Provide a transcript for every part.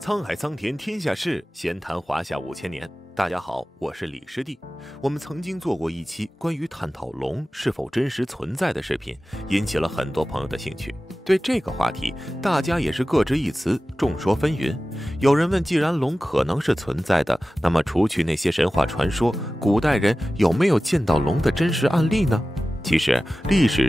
沧海桑田，天下事，闲谈华夏五千年。大家好，我是李师弟。我们曾经做过一期关于探讨龙是否真实存在的视频，引起了很多朋友的兴趣。对这个话题，大家也是各执一词，众说纷纭。有人问：既然龙可能是存在的，那么除去那些神话传说，古代人有没有见到龙的真实案例呢？其实，历史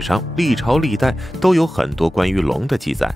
上历朝历代都有很多关于龙的记载。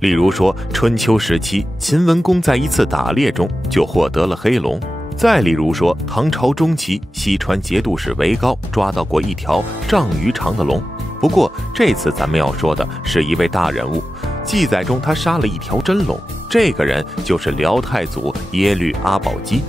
例如说，春秋时期，秦文公在一次打猎中就获得了黑龙；再例如说，唐朝中期，西川节度使韦高抓到过一条丈余长的龙。不过，这次咱们要说的是一位大人物，记载中他杀了一条真龙。这个人就是辽太祖耶律阿保机。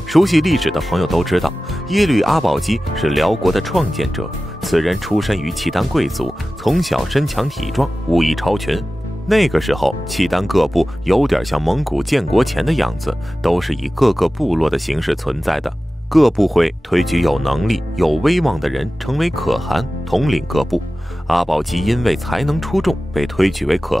熟悉历史的朋友都知道，耶律阿保机是辽国的创建者。此人出身于契丹贵族，从小身强体壮，武艺超群。那个时候，契丹各部有点像蒙古建国前的样子，都是以各个部落的形式存在的。各部会推举有能力、有威望的人成为可汗，统领各部。阿保机因为才能出众，被推举为可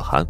汗。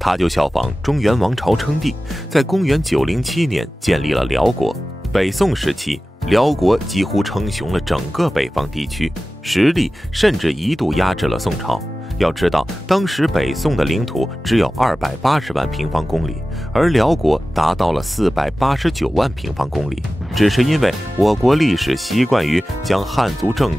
他就效仿中原王朝称帝，在公元907年建立了辽国。北宋时期，辽国几乎称雄了整个北方地区，实力甚至一度压制了宋朝。要知道，当时北宋的领土只有二百八十万平方公里，而辽国达到了四百八十九万平方公里。只是因为我国历史习惯于将汉族政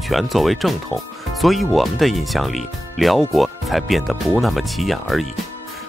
权作为正统，所以我们的印象里，辽国才变得不那么起眼而已。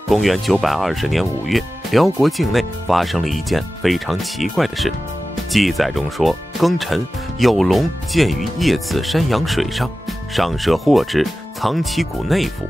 公元九百二十年五月，辽国境内发生了一件非常奇怪的事。记载中说，庚辰，有龙见于叶子山阳水上，上设获之。藏其谷内府，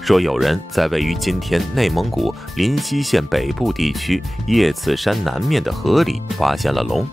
说有人在位于今天内蒙古临西县北部地区叶次山南面的河里发现了龙。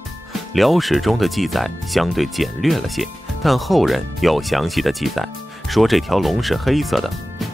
辽史中的记载相对简略了些，但后人有详细的记载，说这条龙是黑色的。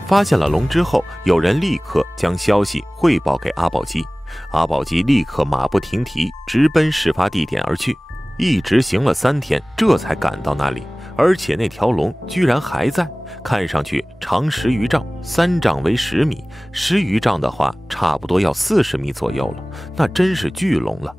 发现了龙之后，有人立刻将消息汇报给阿保机，阿保机立刻马不停蹄直奔事发地点而去，一直行了三天，这才赶到那里。而且那条龙居然还在，看上去长十余丈，三丈为十米，十余丈的话，差不多要四十米左右了。那真是巨龙了。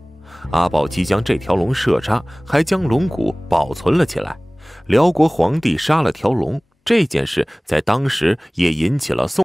阿保机将这条龙射杀，还将龙骨保存了起来。辽国皇帝杀了条龙，这件事在当时也引起了宋。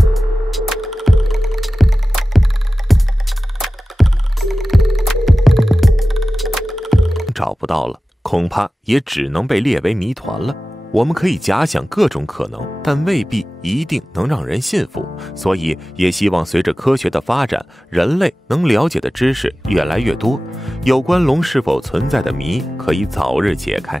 到了恐怕也只能被列为谜团了。我们可以假想各种可能，但未必一定能让人信服。所以，也希望随着科学的发展，人类能了解的知识越来越多，有关龙是否存在的谜可以早日解开。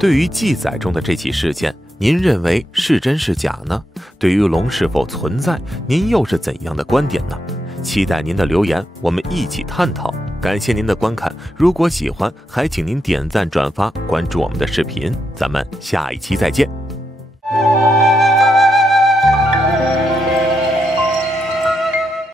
对于记载中的这起事件，您认为是真是假呢？对于龙是否存在，您又是怎样的观点呢？期待您的留言，我们一起探讨。感谢您的观看，如果喜欢，还请您点赞、转发、关注我们的视频。咱们下一期再见。